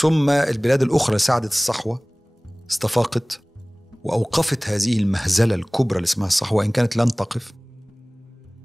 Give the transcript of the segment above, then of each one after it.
ثم البلاد الأخرى اللي ساعدت الصحوة استفاقت وأوقفت هذه المهزلة الكبرى اللي اسمها الصحوة وإن كانت لن تقف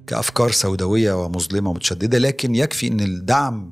كأفكار سوداوية ومظلمة ومتشددة لكن يكفي إن الدعم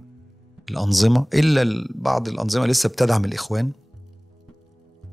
الأنظمة إلا بعض الأنظمة لسه بتدعم الإخوان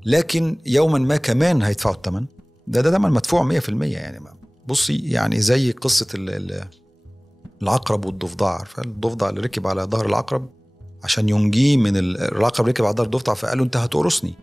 لكن يوما ما كمان هيدفعوا الثمن ده ده ثمن مدفوع 100% يعني بصي يعني زي قصة العقرب والضفدع عارفة؟ الضفدع اللي ركب على ظهر العقرب عشان ينجيه من العقرب ركب على الضفدع فقال له انت هتقرصني.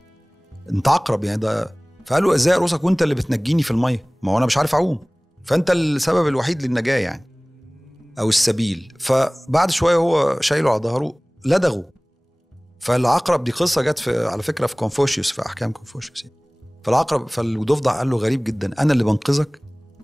انت عقرب يعني ده فقال له إزاي اقرصك وانت اللي بتنجيني في المية؟ ما هو أنا مش عارف اعوم. فانت السبب الوحيد للنجاة يعني أو السبيل. فبعد شوية هو شايله على ظهره لدغه. فالعقرب دي قصة جت في على فكرة في كونفوشيوس في أحكام كونفوشيوس يعني. فالعقرب فالضفدع قال له غريب جدا أنا اللي بنقذك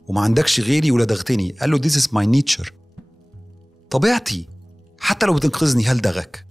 وما عندكش غيري ولدغتني. قال له this is my nature. طبيعتي. حتى لو بتنقذني هلدغك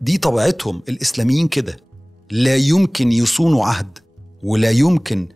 دي طبيعتهم الإسلاميين كده. لا يمكن يصونوا عهد ولا يمكن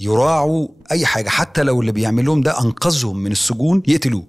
يراعوا أي حاجة. حتى لو اللي بيعملوهم ده أنقذهم من السجون يقتلوه.